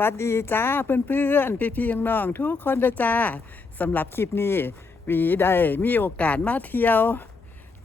วัสดีจ้าเพื่อนๆ พี่ๆน้องๆทุกคนเด้อจ้าสำหรับคลิปนี้หวีได้มีโอกาสมาเที่ยว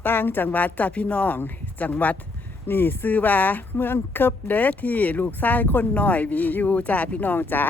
ต่างจังหวัดจ้าพี่น้อง จังหวัดนี่ซื้อว่าเมืองเคิบเดะที่ลูกชายคนหน่อยหวีอยู่จ้าพี่น้องจ้า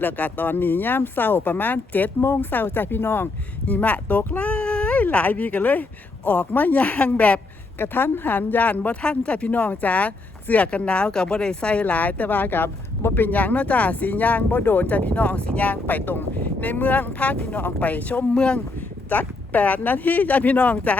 แล้วก็ตอนนี้ย่ามเศร้าประมาณเจ็ดโมงเศร้าจ้าพี่น้องหิมะตกหลายหลายวีกันเลย ออกมายางแบบกระทันหันยานบ่ท่านจ้าพี่น้องจ้า เสื้อกันหนาวกับบ่ได้ใส่หลาย แต่ว่ากับบ่เป็นหยังเนาะจ้าสีย่างบ่โดนจ้าพี่น้องสีย่างไปตรง ในเมืองพาพี่น้องไปชมเมืองจักแปดนาทีจ้าพี่น้องจ้า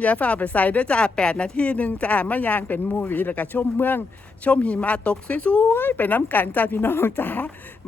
อย่าฝ่าไปใส่ด้วยจ้าแปดนาทีหนึ่งจ้ามายางเป็นมูวีแล้วก็ชมเมือง ชมหิมะตกสวยๆไปน้ำกันจ้าพี่น้องจ้า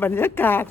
บรรยากาศ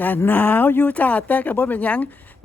การหนาวอยู่จ้าแต่ก็บ่เป็นยัง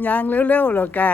ยางเร็วๆแล้วก็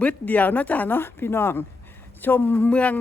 บึดเดียวเนาะจ้าเนาะพี่น้อง ชมเมือง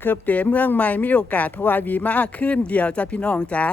เคิบเตเมืองใหม่มีโอกาสเพราะว่าวีมากขึ้นเดียวจ้าพี่น้องจ้า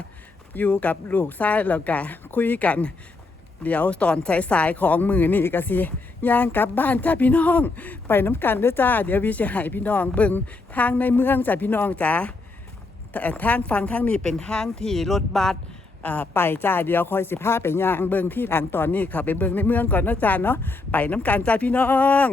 อยู่กับลูกชายแล้วก็คุยกัน เดี๋ยวตอนสายๆของมือนี่ก็สิย่างกลับบ้านจ้าพี่น้อง ไปน้ำกันด้อจ้า เดี๋ยววีจะให้พี่น้องเบิงทางในเมืองจ้าพี่น้องจ้าแต่ทางฟังทางนี้เป็นทางที่รถบัสอ่าไปจ้าเดี๋ยวคอยสิพาไปย่างเบิงที่หลังตอนนี้ค่ะไปเบิงในเมืองก่อนนะจ้าเนาะไปน้ำกันจ้าพี่น้อง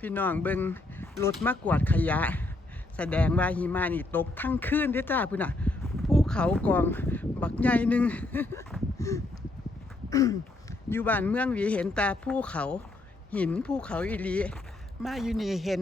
พี่น้องเบิง รถมากวาดขยะ แสดงว่าหิมะนี่ตกทั้งคืนเด้อจ้าพุ่นน่ะภูเขากองบักใหญ่หนึ่งอยู่บ้านเมืองวีเห็นแต่ภูเขาหินภูเขาอีหลีมาอยู่นี่เห็น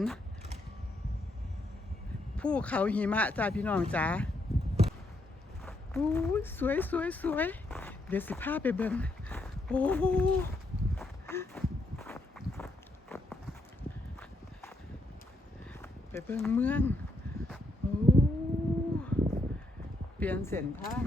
ภูเขาหิมะจ้าพี่น้องจ้าโอ้สวยสวยสวยเดี๋ยวสิพาไปเบิ่งโอ้โห ไปเบิ่งเมืองโอ้เปลี่ยนเส้นทาง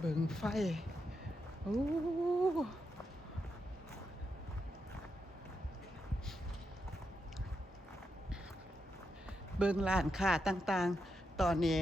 เบิ่งไฟ โอ้เบิ่งร้านค้าต่างๆ ตอนนี้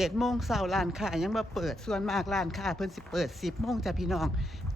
เจ็ดโมงเช้าร้านค้ายังมาเปิดส่วนมากร้านค้าเพิ่นสิเปิดสิบโมงจ้ะพี่น้อง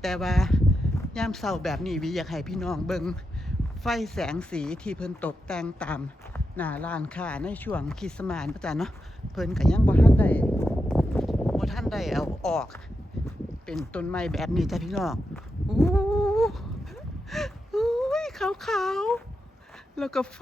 แต่ว่ายามเช้าแบบนี้วิอยากให้พี่น้องเบิ่งไฟแสงสีที่เพิ่นตกแต่งตามหน้าร้านค้าในช่วงคริสต์มาสจ้ะเนาะเพิ่นก็ยังบ่ทันได้บ่ทันได้เอาออก เป็นต้นไม้แบบนี้จ้ะพี่น้องอู้อุ้ยขาวๆแล้วก็ไฟ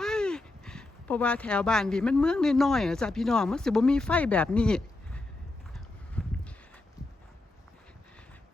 ราะว่าแถวบ้านบีมันเมืองน้อยๆนะจ้ะพี่น้องมันสิบ่มีไฟแบบนี้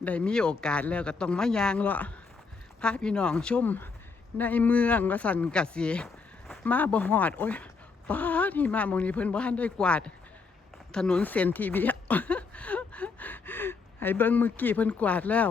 ได้มีโอกาสแล้วก็ต้องมายางเลาะพาพี่น้องชมในเมืองว่าสันกะสิมาบ่ฮอด โอ้ยป้าที่มาหมองนี้เพิ่นบ่ทันได้กวาด ถนนเส้นทีวีให้เบิ้งเมื่อกี้เพิ่นกวาดแล้ว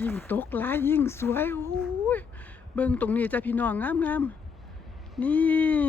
ยิ่งตกหลายยิ่งสวยโอ้ยเบิ้งตรงนี้จ้ะพี่น้องงามงามนี่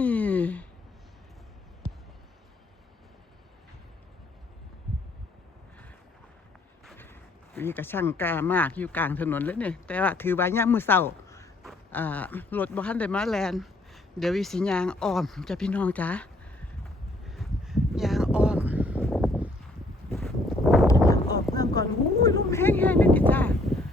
วีกระช่างกล้ามากอยู่กลางถนนเลยเนี่ยแต่ว่าถือว่าย่ามมือเศร้าอ่ารถบ่ทันได้มาแลนเดี๋ยววิสิยางอ้อมจะพี่น้องจ้ายางอ้อมยางอ้อมเพื่อนก่อนอู้ยลมแห้งๆนี่ติจ้า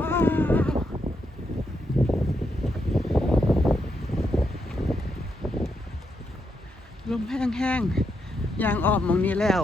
ว้าวลม แห้งๆยางออบมองนี้แล้ว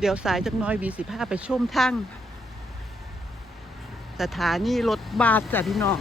เดี๋ยวสายจากน้อยวีสิบห้าไปชมทั้งสถานีรถบัสจ้ะพี่น้อง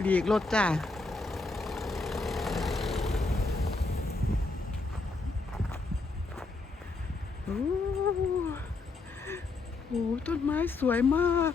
หลีกรถจ้าโอ้โหต้นไม้สวยมาก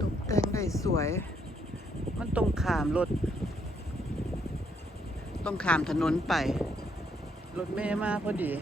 ตกแต่งได้สวย มันตรงขามรถ ต้องขามถนนไป รถเมย์มาพอดี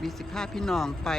วีสิบห้าพี่น้องไป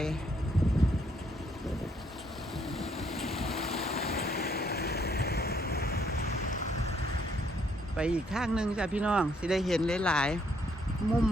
ไปอีกข้างหนึ่งจ้ะพี่น้องสิได้เห็นหลาย ๆ มุม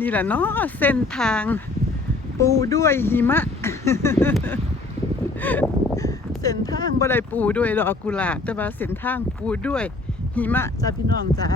นี่แหละเนาะเส้นทางปูด้วยหิมะ เส้นทางบ่ได้ปูด้วยดอกกุหลาบแต่ว่าเส้นทางปูด้วยหิมะจ้าพี่น้องจ้า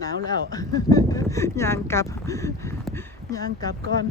หนาวแล้วยางกลับยางกลับก่อน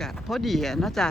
กะพอดีอะเนาะจ้า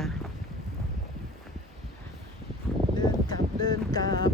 เดินกลับเดินกลับ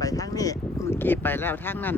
ไปทางนี้ เมื่อกี้ไปแล้วทางนั้น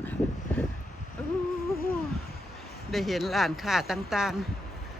ได้เห็นร้านค้าต่าง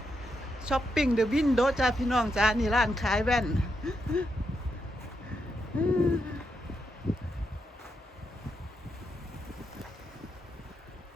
ๆช้อปปิ้งเดอะวินโดจ้าพี่น้องจ้านี่ร้านขายแว่น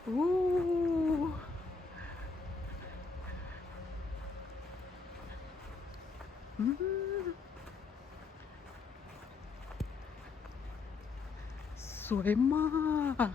อู้อืม สวยมาก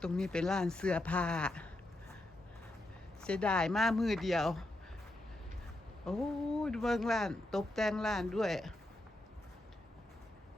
ตรงนี้เป็นร้านเสื้อผ้า เสียดายมากมือเดียว โอ้ยดูเบิ่งร้านตกแต่งร้านด้วย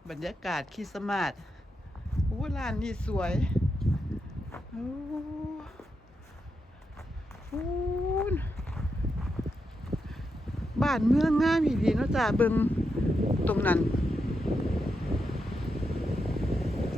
บรรยากาศคริสต์มาสโอ้ร้านนี้สวย โอ้โอ้บ้านเมืองงามอีดีเนาะจ้าเบิงตรงนั้น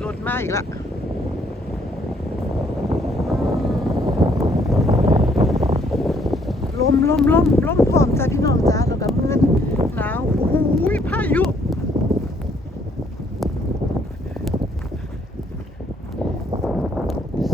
รถมาอีกละลมลมลมลมพร้อมจ้าพี่น้องจ้าแล้วก็มืนหนาวโอ้โหพายุ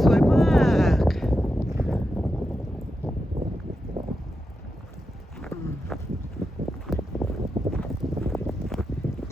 สวยมากอืม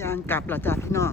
ยางกลับล้วจ้ะพี่น้อง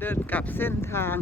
เดินกลับเส้นทาง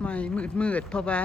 ไม่มืดมืดเพราะว่า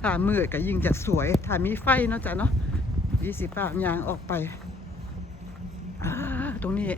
ถ้ามืดก็ยิ่งจะสวยถ้ามีไฟเนาะจ้ะเนาะยี่สิบปามยางออกไปตรงนี้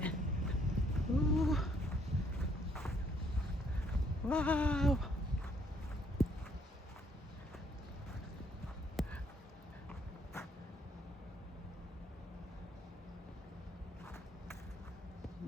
ว้าว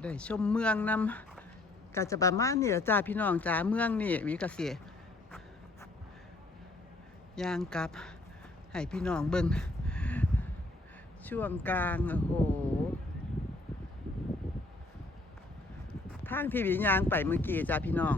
ได้ชมเมืองนำ กาจะประมาณนี่แหละจ้าพี่น้องจ้าเมืองนี่วิกเสียย่างกลับให้พี่น้องเบิงช่วงกลางโอ้โหทางที่วิยางไปเมื่อกี้จ้าพี่น้อง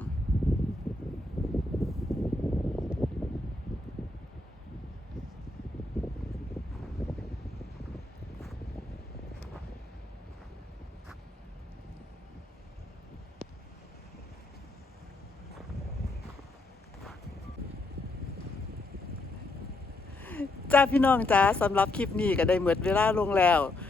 จ้าพี่น้องจ้าสำหรับคลิปนี้ก็ได้หมดเวลาลงแล้ว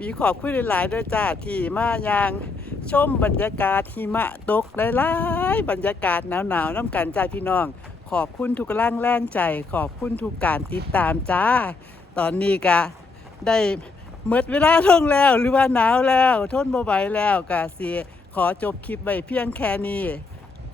มีขอบคุณหลายๆด้วยจ้าที่มายางชมบรรยากาศหิมะตกหลายๆบรรยากาศหนาวๆน้ำกันจ้าพี่น้อง ขอบคุณทุกกำลังแรงใจ ขอบคุณทุกการติดตามจ้า ตอนนี้ก็ได้หมดเวลาลงแล้วหรือว่าหนาวแล้ว ทนบ่ไหวแล้วก็สิขอจบคลิปไว้เพียงแค่นี้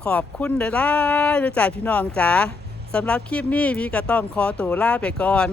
ขอบคุณหลายๆด้วยจ้าพี่น้องจ้าสำหรับคลิปนี้วิก็ต้องขอตัวลาไปก่อน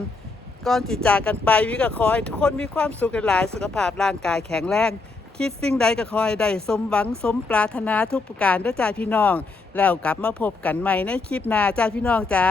ก่อนจิจากันไปวิกับคอย ทุกคนมีความสุขหลายสุขภาพร่างกายแข็งแรง คิดสิ่งใดก็คอยได้สมหวังสมปรารถนาทุกประการด้วยจ้าพี่น้อง แล้วกลับมาพบกันใหม่ในคลิปหน้าจ้าพี่น้องจ้า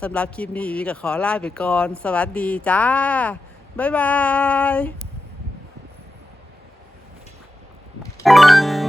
สำหรับคลิปนี้วิกับขอลาไปก่อน สวัสดีจ้าบ๊ายบาย